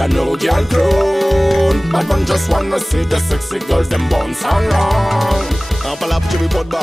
are no girl clone. Bad man just wanna see the sexy girls them bounce around. An pa la pou chebe pot ba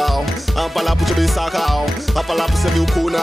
An pa la pou chebe saka An pa la pou seve ou kou na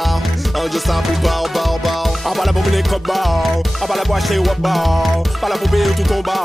An just an pou ba ou ba ou ba An pa la pou mene kod ba An pa la pou achete wap ba Pa la pou be ou tout ton ba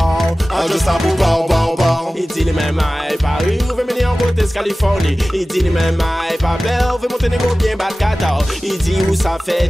An just an pou ba ou ba ou ba I di li men may Paris ou ve mene an kote Californie I di li men may Pa bel ou ve Montenegro bien bad kata I di ou sa fe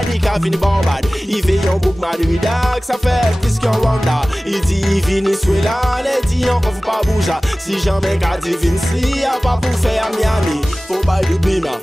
bad, i ka vini bombad I ve yon bouk mad widak, sa fe plis ki yon wanda I di i vini swè la, le di yon kon fò pa bouja. Si jan men ka divin si, a pa pou fe a Miami Fò bay di bima,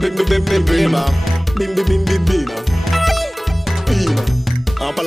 bim bim bim bim bima Bim bim bim bim bima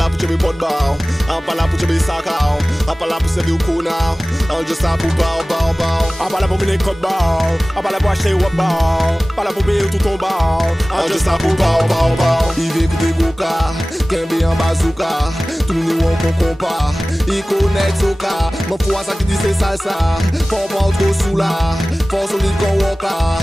lá pro time podbal, a pra lá pro time sacal, a pra lá pro serviu cunal, onde está pro pau, pau, pau, a pra lá pro menino codbal, a pra achei o abal, a pra lá pro meio tombal, onde está pro pau, pau, pau, e vem com peguca, quem bem a bazuca, tudo no on com compa, e conexuca, uma força que diz salsa, forma alto sulá força de com oca,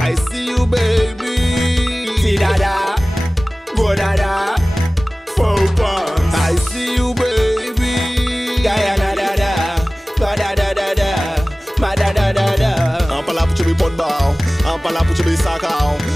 I see you baby, cidadão.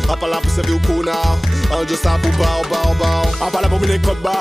An pa la pou seve ou kou na An just an pou ba ou ba ou ba An pa la pou mene kod ba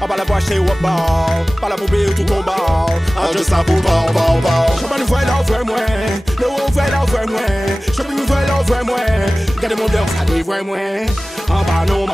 An pa la pou achete wap ba Pa la pou be ou tout ton ba An just an pou ba ou ba ou ba Chapa nou fwe la ou mwen Nou ou fwe la ou fwe mwen Chapa nou fwe la ou fwe mwen Gade moun dek sa dey fwe mwen An pa nou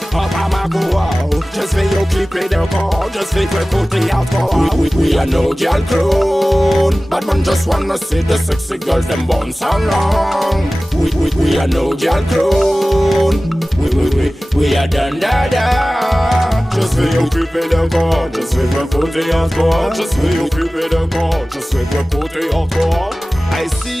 Ma go wow Just fe yo klipe de kon Just fe fwe kote out kon we, we, we are no girl clone. Bad man just wanna see the sexy girls them bounce along We, we, we are no girl clone. We, we, we, we are done da da. Just fe yo klipe de kon Just fe fwe kote out kon Just fe yo klipe de kon Just fe fwe kote out kon I see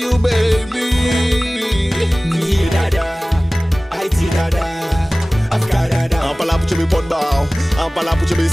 you baby servir pot bar An pa la pou chebe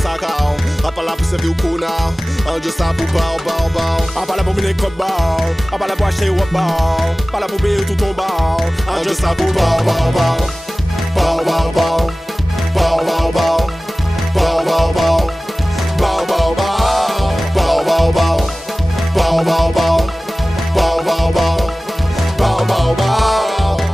servir konaw An just sa pou baw baw baw An pa la pou vine kot baw An pa la pou achete wap baw An pa la pou beye touton baw An just